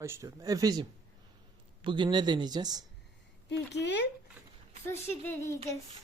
Başlıyorum. Efe'cim. Bugün ne deneyeceğiz? Bugün sushi deneyeceğiz.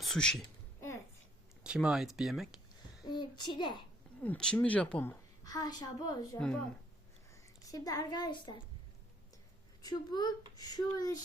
Sushi. Evet. Kime ait bir yemek? Ee, Çin'e. Çin mi Japon mu? Ha Japon, Japon. Hmm. Şimdi arkadaşlar çubuğu şöyle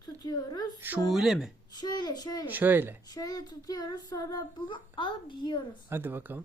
tutuyoruz. sonra- Şule mi? Şöyle şöyle. Şöyle. Şöyle tutuyoruz sonra bunu alıp yiyoruz. Hadi bakalım.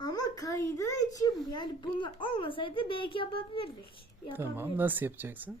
Ama kaydığı için yani bunlar olmasaydı belki yapabilirdik. Tamam. Yapabilirdik. Nasıl yapacaksın?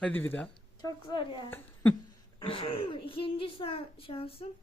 Hadi bir daha. Çok zor ya. İkinci sa- şansım.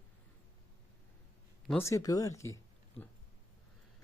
Nasıl yapıyorlar ki?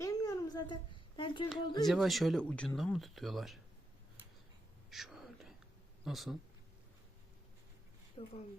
Bilmiyorum zaten. Ben Türk olduğum Acaba için. şöyle ucundan mı tutuyorlar? Şöyle. Nasıl? Yok olmuyor.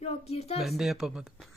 Yok yırtarsın. Ben de yapamadım.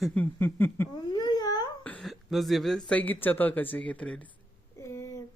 Olmuyor ya. Nasıl yapacağız? Sen git çatal kaşığı getir Elis. Ee,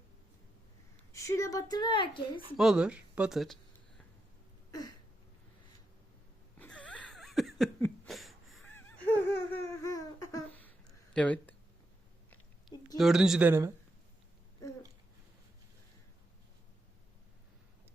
şöyle batırarak yeriz. Olur. Batır. Evet. Dördüncü deneme.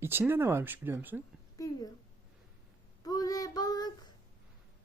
İçinde ne varmış biliyor musun? Bilmiyorum. Böyle balık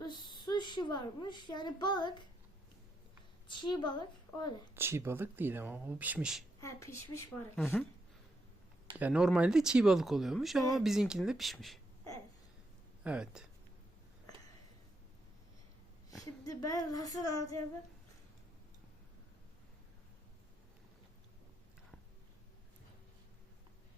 e, sushi varmış. Yani balık çiğ balık öyle. Çiğ balık değil ama o pişmiş. Ha pişmiş balık. Hı hı. Ya normalde çiğ balık oluyormuş ama Evet. bizimkinde pişmiş. Evet. Evet. Şimdi ben nasıl alacağım?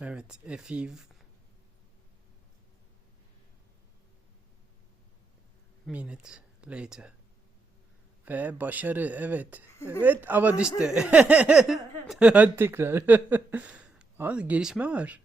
Evet. A few minute later. Ve başarı evet. Evet ama düştü. Hadi tekrar. Abi gelişme var.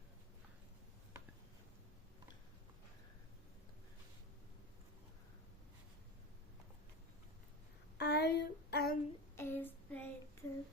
I am excited.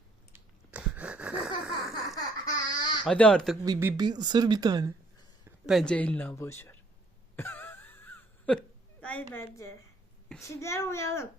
Hadi artık bir, bir, bir ısır bir tane. Bence elini al boş ver. Hayır bence. Çinler uyalım.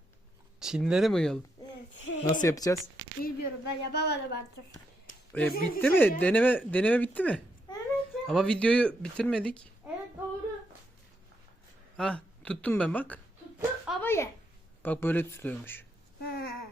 Çinlere mi uyalım? Evet. Nasıl yapacağız? Bilmiyorum ben yapamadım artık. E, bitti mi? Deneme deneme bitti mi? Evet ya. Ama videoyu bitirmedik. Evet doğru. Ah tuttum ben bak. Tuttum ama ye. Bak böyle tutuyormuş. Ha.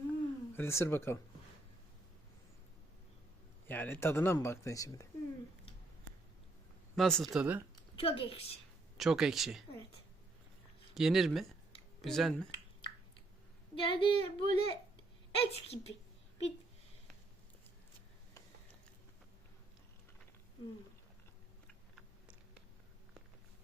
Hmm. Hadi ısır bakalım. Yani tadına mı baktın şimdi? Hmm. Nasıl tadı? Çok ekşi. Çok ekşi. Evet. Yenir mi? Güzel mi? Yani böyle et gibi. Bir... Hmm.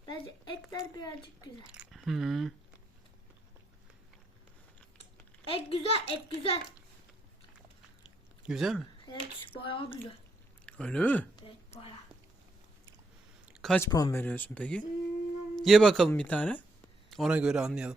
Bence etler birazcık güzel. Hmm. Et güzel, et güzel. Güzel mi? Evet, bayağı güzel. Öyle mi? Evet, bayağı. Kaç puan veriyorsun peki? Hmm, Ye bakalım bir tane. Ona göre anlayalım.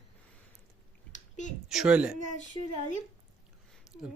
bir Şöyle. şöyle alayım.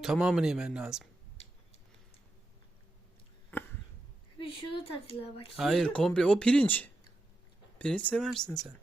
Tamamını yemen lazım. Bir şunu tadına bakayım. Hayır komple o pirinç. Pirinç seversin sen.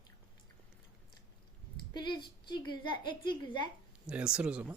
Pirinci güzel, eti güzel. E ısır o zaman.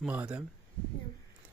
Madem.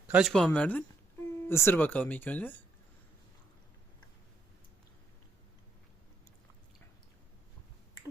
Kaç puan verdin? Hmm, Isır bakalım ilk önce.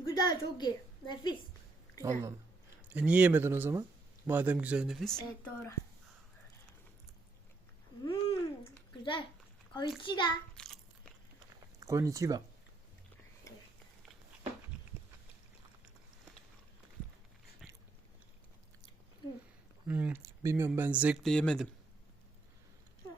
Güzel, çok iyi. Nefis. Güzel. Allah Allah. E niye yemedin o zaman? Madem güzel nefis. Evet doğru. Hmm, güzel. Da. Konnichiwa. Hmm, bilmiyorum ben zevkle yemedim.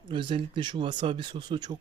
Özellikle şu wasabi sosu çok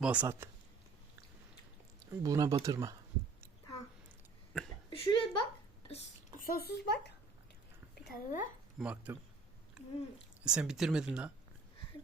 vasat. Buna batırma. Şuraya bak. S- Sossuz bak. Bir tane daha. Baktım. Hmm. Sen bitirmedin daha.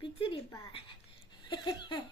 Bitireyim bari.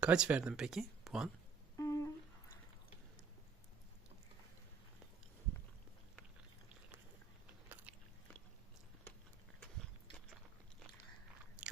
Kaç verdin peki puan? Hmm.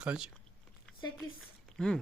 Kaç? Sekiz. Hmm.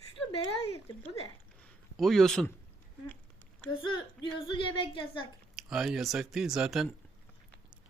Şunu merak ettim. Bu ne? O yosun. Yosun, yosun yemek yasak. Hayır yasak değil. Zaten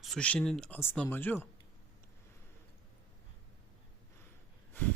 sushi'nin asıl amacı o.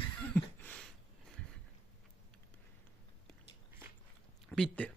Bitti.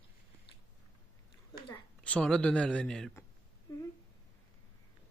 Güzel. Sonra döner deneyelim.